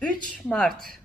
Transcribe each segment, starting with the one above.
3 Mart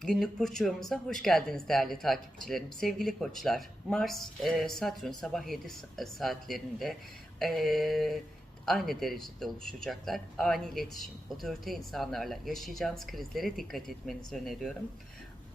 günlük burç yorumumuza hoş geldiniz değerli takipçilerim. Sevgili koçlar, Mars, e, Satürn sabah 7 sa- saatlerinde e, aynı derecede oluşacaklar. Ani iletişim, otorite insanlarla yaşayacağınız krizlere dikkat etmenizi öneriyorum.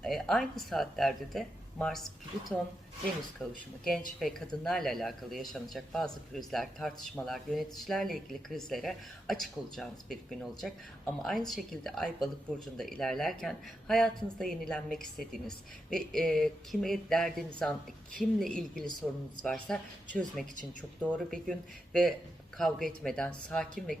E, aynı saatlerde de Mars, Plüton, Venüs kavuşumu genç ve kadınlarla alakalı yaşanacak bazı krizler, tartışmalar, yöneticilerle ilgili krizlere açık olacağınız bir gün olacak. Ama aynı şekilde Ay Balık burcunda ilerlerken hayatınızda yenilenmek istediğiniz ve e, kime derdiniz an, kimle ilgili sorununuz varsa çözmek için çok doğru bir gün ve kavga etmeden sakin ve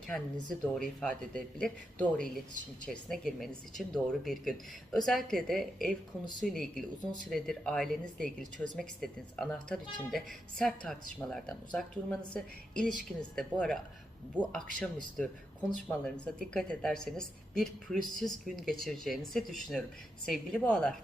kendinizi doğru ifade edebilir, doğru iletişim içerisine girmeniz için doğru bir gün. Özellikle de ev konusuyla ilgili uzun süredir ailenizle ilgili çözmek istediğiniz anahtar için de sert tartışmalardan uzak durmanızı, ilişkinizde bu ara bu akşamüstü konuşmalarınıza dikkat ederseniz bir pürüzsüz gün geçireceğinizi düşünüyorum. Sevgili boğalar,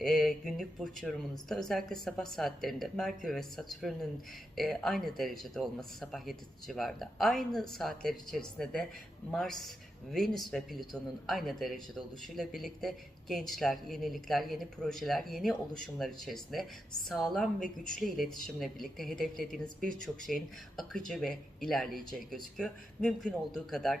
e, günlük burç yorumunuzda özellikle sabah saatlerinde Merkür ve Satürn'ün e, aynı derecede olması sabah 7 civarında. Aynı saatler içerisinde de Mars, Venüs ve Plüton'un aynı derecede oluşuyla birlikte gençler, yenilikler, yeni projeler, yeni oluşumlar içerisinde sağlam ve güçlü iletişimle birlikte hedeflediğiniz birçok şeyin akıcı ve ilerleyeceği gözüküyor. Mümkün olduğu kadar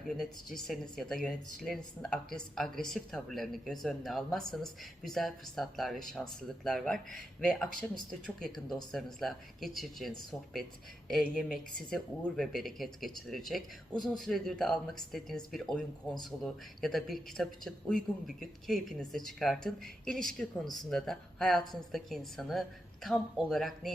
yöneticiyseniz ya da yöneticilerinizin agres- agresif tavırlarını göz önüne almazsanız güzel fırsatlar ve şanslılıklar var. Ve akşamüstü çok yakın dostlarınızla geçireceğiniz sohbet, e, yemek size uğur ve bereket getirecek. Uzun süredir de almak istediğiniz bir oyun konsolu ya da bir kitap için uygun bir gün keyfinizi çıkartın. İlişki konusunda da hayatınızdaki insanı tam olarak ne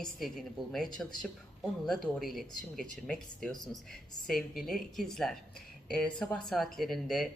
istediğini bulmaya çalışıp onunla doğru iletişim geçirmek istiyorsunuz. Sevgili ikizler, e, sabah saatlerinde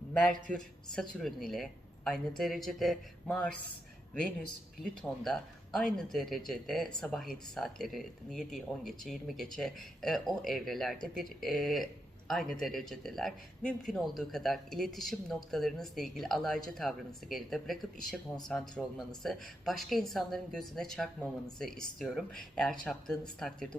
Merkür, Satürn ile aynı derecede Mars, Venüs, Plüton'da aynı derecede sabah 7 saatleri 7 10 geçe 20 geçe e, o evrelerde bir e, aynı derecedeler. Mümkün olduğu kadar iletişim noktalarınızla ilgili alaycı tavrınızı geride bırakıp işe konsantre olmanızı, başka insanların gözüne çarpmamanızı istiyorum. Eğer çarptığınız takdirde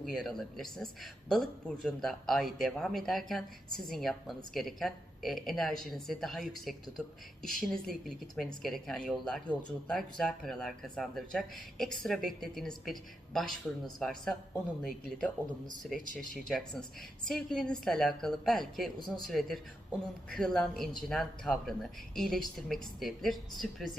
uyarı alabilirsiniz. Balık burcunda ay devam ederken sizin yapmanız gereken enerjinizi daha yüksek tutup işinizle ilgili gitmeniz gereken yollar, yolculuklar güzel paralar kazandıracak. Ekstra beklediğiniz bir başvurunuz varsa onunla ilgili de olumlu süreç yaşayacaksınız. Sevgilinizle alakalı belki uzun süredir onun kırılan, incinen tavrını iyileştirmek isteyebilir, sürpriz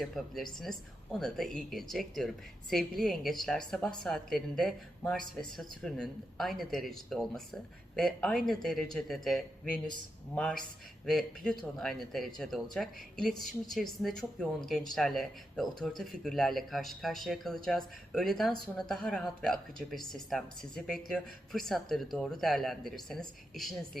yapabilirsiniz. Ona da iyi gelecek diyorum. Sevgili yengeçler sabah saatlerinde Mars ve Satürn'ün aynı derecede olması ve aynı derecede de Venüs, Mars ve Plüton aynı derecede olacak. İletişim içerisinde çok yoğun gençlerle ve otorite figürlerle karşı karşıya kalacağız. Öğleden sonra daha rahat ve akıcı bir sistem sizi bekliyor. Fırsatları doğru değerlendirirseniz işinizle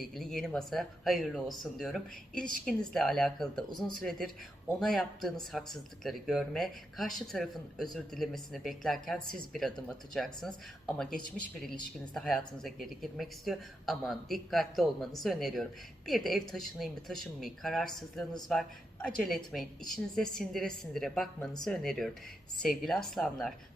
ilgili yeni masa hayırlı olsun diyorum. İlişkinizle alakalı da uzun süredir ona yaptığınız haksızlıkları görme, karşı tarafın özür dilemesini beklerken siz bir adım atacaksınız. Ama geçmiş bir ilişkinizde hayatınıza geri girmek istiyor. Aman dikkatli olmanızı öneriyorum. Bir de ev taşınayım mı taşınmayayım kararsızlığınız var. Acele etmeyin. İçinize sindire sindire bakmanızı öneriyorum. Sevgili aslanlar,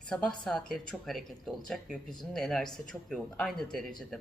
sabah saatleri çok hareketli olacak. Gökyüzünün enerjisi çok yoğun. Aynı derecede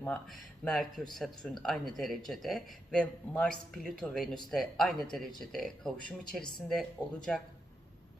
Merkür, Satürn aynı derecede ve Mars, Plüto, Venüs de aynı derecede kavuşum içerisinde olacak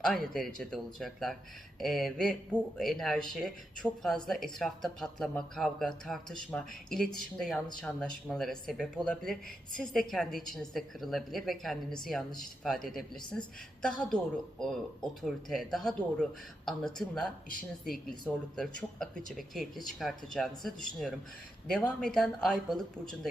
aynı derecede olacaklar Ee, ve bu enerji çok fazla etrafta patlama, kavga, tartışma, iletişimde yanlış anlaşmalara sebep olabilir. Siz de kendi içinizde kırılabilir ve kendinizi yanlış ifade edebilirsiniz. Daha doğru o, otorite, daha doğru anlatımla işinizle ilgili zorlukları çok akıcı ve keyifli çıkartacağınızı düşünüyorum. Devam eden Ay Balık burcunda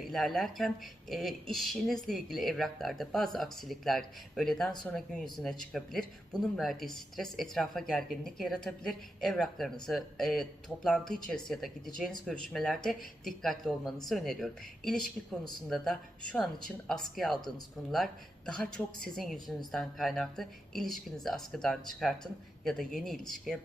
ilerlerken e, işinizle ilgili evraklarda bazı aksilikler öğleden sonra gün yüzüne çıkabilir. Bunun verdiği stres etrafa gerginlik yaratabilir. Evraklarınızı e, toplantı içerisinde ya da gideceğiniz görüşmelerde dikkatli olmanızı öneriyorum. İlişki konusunda da şu an için askıya aldığınız konular daha çok sizin yüzünüzden kaynaklı. İlişkinizi askıdan çıkartın ya da yeni ilişkiye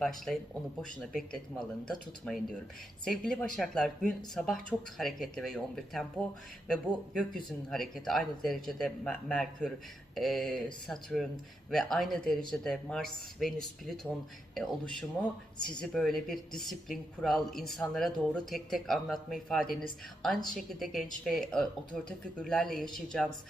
başlayın. Onu boşuna bekletme alanında tutmayın diyorum. Sevgili Başaklar gün sabah çok hareketli ve yoğun bir tempo ve bu gökyüzünün hareketi aynı derecede Me- Merkür, e, Satürn ve aynı derecede Mars, Venüs, Plüton e, oluşumu sizi böyle bir disiplin, kural, insanlara doğru tek tek anlatma ifadeniz, aynı şekilde genç ve e, otorite figürlerle yaşayacağınız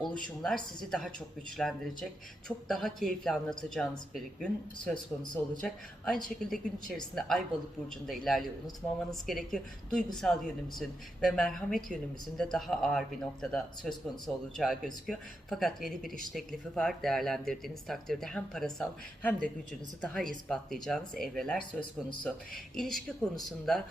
oluşumlar sizi daha çok güçlendirecek. Çok daha keyifli anlatacağınız bir gün söz konusu olacak. Aynı şekilde gün içerisinde Ay Balık burcunda ilerliyor. Unutmamanız gerekiyor. Duygusal yönümüzün ve merhamet yönümüzün de daha ağır bir noktada söz konusu olacağı gözüküyor. Fakat yeni bir iş teklifi var. Değerlendirdiğiniz takdirde hem parasal hem de gücünüzü daha iyi ispatlayacağınız evreler söz konusu. İlişki konusunda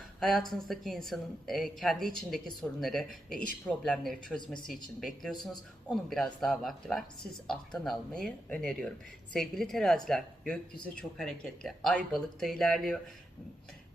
hayatınızdaki insanın e, kendi içindeki sorunları ve iş problemleri çözmesi için bekliyorsunuz. Onun biraz daha vakti var. Siz alttan almayı öneriyorum. Sevgili teraziler, gökyüzü çok hareketli. Ay balıkta ilerliyor.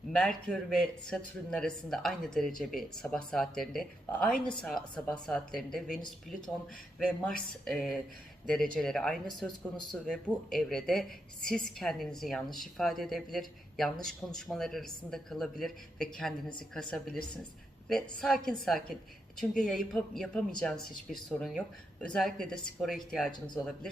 Merkür ve Satürn arasında aynı derece bir sabah saatlerinde ve aynı sa- sabah saatlerinde Venüs, Plüton ve Mars e, dereceleri aynı söz konusu ve bu evrede siz kendinizi yanlış ifade edebilir, yanlış konuşmalar arasında kalabilir ve kendinizi kasabilirsiniz ve sakin sakin çünkü ya yapa- yapamayacağınız hiçbir sorun yok. Özellikle de spora ihtiyacınız olabilir.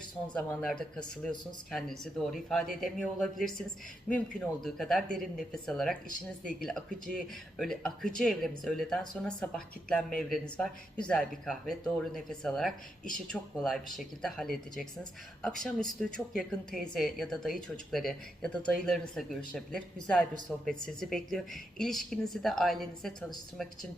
Son zamanlarda kasılıyorsunuz. Kendinizi doğru ifade edemiyor olabilirsiniz. Mümkün olduğu kadar derin nefes alarak işinizle ilgili akıcı öyle akıcı evremiz öğleden sonra sabah kitlenme evreniz var. Güzel bir kahve, doğru nefes alarak işi çok kolay bir şekilde halledeceksiniz. Akşamüstü çok yakın teyze ya da dayı çocukları ya da dayılarınızla görüşebilir. Güzel bir sohbet sizi bekliyor. İlişkinizi de ailenize tanıştırmak için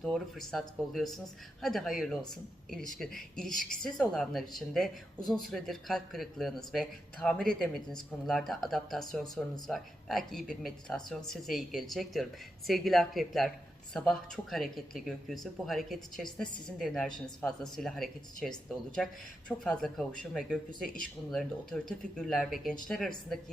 doğru fırsat kolluyorsunuz. Hadi hayırlı olsun. İlişki, ilişkisiz olanlar için de uzun süredir kalp kırıklığınız ve tamir edemediğiniz konularda adaptasyon sorunuz var. Belki iyi bir meditasyon size iyi gelecek diyorum. Sevgili akrepler, Sabah çok hareketli gökyüzü. Bu hareket içerisinde sizin de enerjiniz fazlasıyla hareket içerisinde olacak. Çok fazla kavuşum ve gökyüzü iş konularında otorite figürler ve gençler arasındaki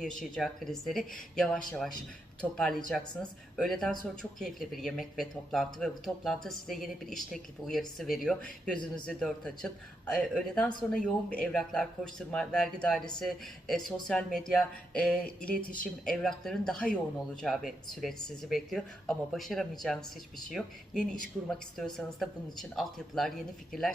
yaşayacağı krizleri yavaş yavaş toparlayacaksınız. Öğleden sonra çok keyifli bir yemek ve toplantı ve bu toplantı size yeni bir iş teklifi uyarısı veriyor. Gözünüzü dört açın. Ee, Öğleden sonra yoğun bir evraklar koşturma, vergi dairesi, e, sosyal medya, e, iletişim, evrakların daha yoğun olacağı bir süreç sizi bekliyor. Ama başaramayacağınız hiçbir şey yok. Yeni iş kurmak istiyorsanız da bunun için altyapılar, yeni fikirler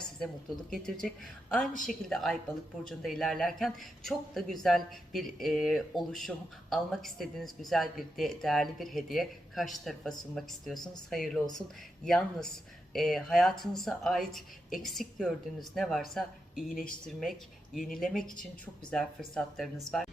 size mutluluk getirecek. Aynı şekilde Ay Balık Burcu'nda ilerlerken çok da güzel bir e, oluşum, almak istediğiniz güzel bir de, değerli bir hediye karşı tarafa sunmak istiyorsunuz. Hayırlı olsun. Yalnız e, hayatınıza ait eksik gördüğünüz ne varsa iyileştirmek, yenilemek için çok güzel fırsatlarınız var.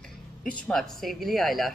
3 Mart sevgili yaylar.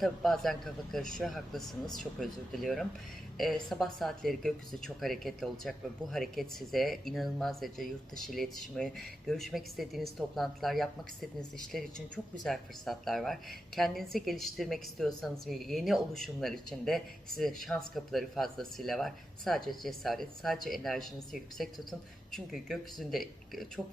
Tabi bazen kafa karışıyor, haklısınız. Çok özür diliyorum. Ee, sabah saatleri gökyüzü çok hareketli olacak ve bu hareket size inanılmaz derece yurt dışı iletişimi, görüşmek istediğiniz toplantılar, yapmak istediğiniz işler için çok güzel fırsatlar var. Kendinizi geliştirmek istiyorsanız ve yeni oluşumlar için de size şans kapıları fazlasıyla var. Sadece cesaret, sadece enerjinizi yüksek tutun. Çünkü gökyüzünde çok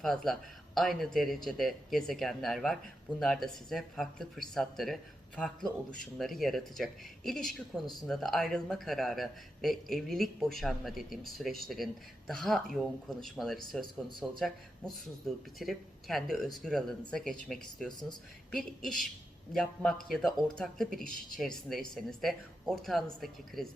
fazla aynı derecede gezegenler var. Bunlar da size farklı fırsatları, farklı oluşumları yaratacak. İlişki konusunda da ayrılma kararı ve evlilik boşanma dediğim süreçlerin daha yoğun konuşmaları söz konusu olacak. Mutsuzluğu bitirip kendi özgür alanınıza geçmek istiyorsunuz. Bir iş yapmak ya da ortaklı bir iş içerisindeyseniz de ortağınızdaki kriz,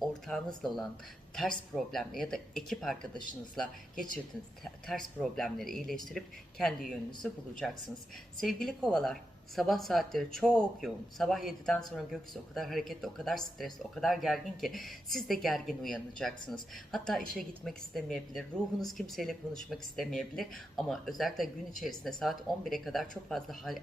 ortağınızla olan ters problemle ya da ekip arkadaşınızla geçirdiğiniz te- ters problemleri iyileştirip kendi yönünüzü bulacaksınız. Sevgili kovalar, Sabah saatleri çok yoğun. Sabah 7'den sonra gökyüzü o kadar hareketli, o kadar stresli, o kadar gergin ki siz de gergin uyanacaksınız. Hatta işe gitmek istemeyebilir, ruhunuz kimseyle konuşmak istemeyebilir ama özellikle gün içerisinde saat 11'e kadar çok fazla hal-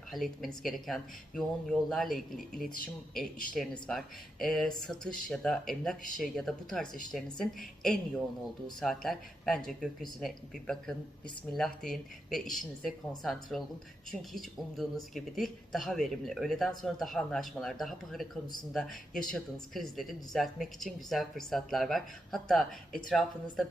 halletmeniz gereken yoğun yollarla ilgili iletişim e, işleriniz var. E, satış ya da emlak işi ya da bu tarz işlerinizin en yoğun olduğu saatler. Bence gökyüzüne bir bakın, Bismillah deyin ve işinize konsantre olun. Çünkü hiç umduğunuz gibi değil, daha verimli. Öğleden sonra daha anlaşmalar, daha para konusunda yaşadığınız krizleri düzeltmek için güzel fırsatlar var. Hatta etrafınızda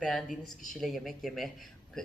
beğendiğiniz kişiyle yemek yeme,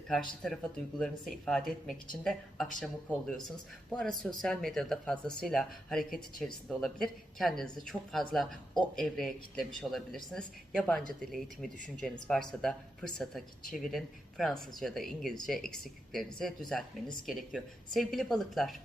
karşı tarafa duygularınızı ifade etmek için de akşamı kolluyorsunuz. Bu ara sosyal medyada fazlasıyla hareket içerisinde olabilir. Kendinizi çok fazla o evreye kitlemiş olabilirsiniz. Yabancı dil eğitimi düşünceniz varsa da fırsata çevirin. Fransızca ya da İngilizce eksikliklerinizi düzeltmeniz gerekiyor. Sevgili balıklar,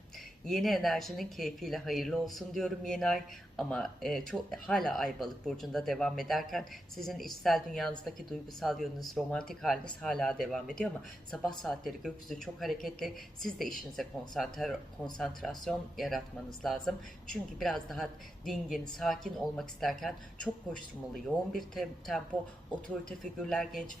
yeni enerjinin keyfiyle hayırlı olsun diyorum yeni ay ama e, çok hala ay balık burcunda devam ederken sizin içsel dünyanızdaki duygusal yönünüz, romantik haliniz hala devam ediyor ama sabah saatleri gökyüzü çok hareketli. Siz de işinize konsantre, konsantrasyon yaratmanız lazım. Çünkü biraz daha dingin, sakin olmak isterken çok koşturmalı, yoğun bir tem- tempo, otorite figürler, genç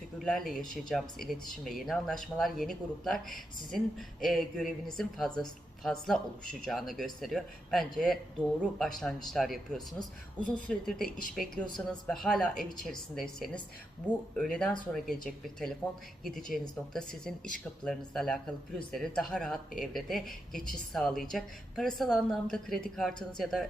figürlerle yaşayacağımız iletişim ve yeni anlaşmalar, yeni gruplar sizin e, görevinizin fazla fazla oluşacağını gösteriyor. Bence doğru başlangıçlar yapıyorsunuz. Uzun süredir de iş bekliyorsanız ve hala ev içerisindeyseniz bu öğleden sonra gelecek bir telefon gideceğiniz nokta sizin iş kapılarınızla alakalı pürüzleri daha rahat bir evrede geçiş sağlayacak. Parasal anlamda kredi kartınız ya da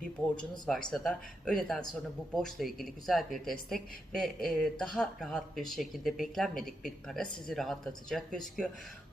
bir borcunuz varsa da öğleden sonra bu borçla ilgili güzel bir destek ve e, daha rahat bir şekilde beklenmedik bir para sizi rahatlatacak gözüküyor.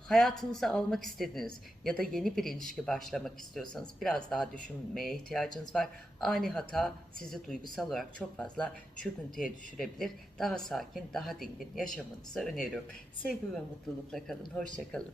Hayatınıza almak istediğiniz ya da yeni bir ilişki başlamak istiyorsanız biraz daha düşünmeye ihtiyacınız var. Ani hata sizi duygusal olarak çok fazla çöküntüye düşürebilir. Daha sakin, daha dingin yaşamanızı öneriyorum. Sevgi ve mutlulukla kalın. Hoşçakalın.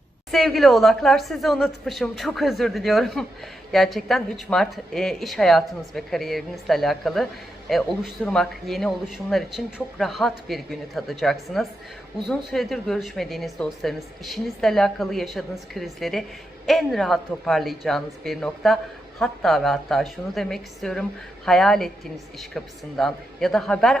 Sevgili oğlaklar sizi unutmuşum. Çok özür diliyorum. Gerçekten 3 Mart e, iş hayatınız ve kariyerinizle alakalı e, oluşturmak, yeni oluşumlar için çok rahat bir günü tadacaksınız. Uzun süredir görüşmediğiniz dostlarınız, işinizle alakalı yaşadığınız krizleri en rahat toparlayacağınız bir nokta. Hatta ve hatta şunu demek istiyorum. Hayal ettiğiniz iş kapısından ya da haber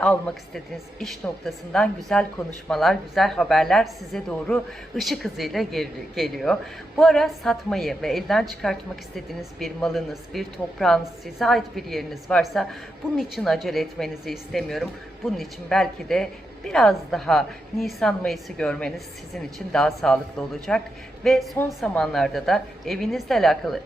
almak istediğiniz iş noktasından güzel konuşmalar, güzel haberler size doğru ışık hızıyla gel- geliyor. Bu ara satmayı ve elden çıkartmak istediğiniz bir malınız, bir toprağınız, size ait bir yeriniz varsa bunun için acele etmenizi istemiyorum. Bunun için belki de biraz daha Nisan Mayıs'ı görmeniz sizin için daha sağlıklı olacak. Ve son zamanlarda da evinizle alakalı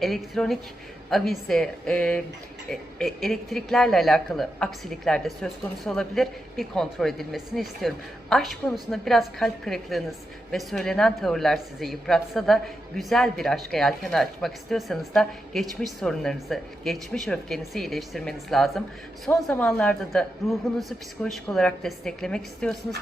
elektronik avize, e, e, e, elektriklerle alakalı aksilikler de söz konusu olabilir. Bir kontrol edilmesini istiyorum. Aşk konusunda biraz kalp kırıklığınız ve söylenen tavırlar sizi yıpratsa da güzel bir aşka yelken açmak istiyorsanız da geçmiş sorunlarınızı, geçmiş öfkenizi iyileştirmeniz lazım. Son zamanlarda da ruhunuzu psikolojik olarak desteklemek istiyorsunuz.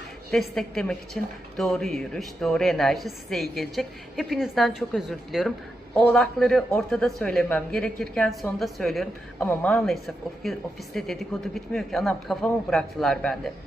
Desteklemek için doğru yürüyüş, doğru enerji size iyi gelecek. Hepinizden çok özür diliyorum. Oğlakları ortada söylemem gerekirken sonda söylüyorum. Ama maalesef ofi- ofiste dedikodu bitmiyor ki. Anam kafamı bıraktılar bende.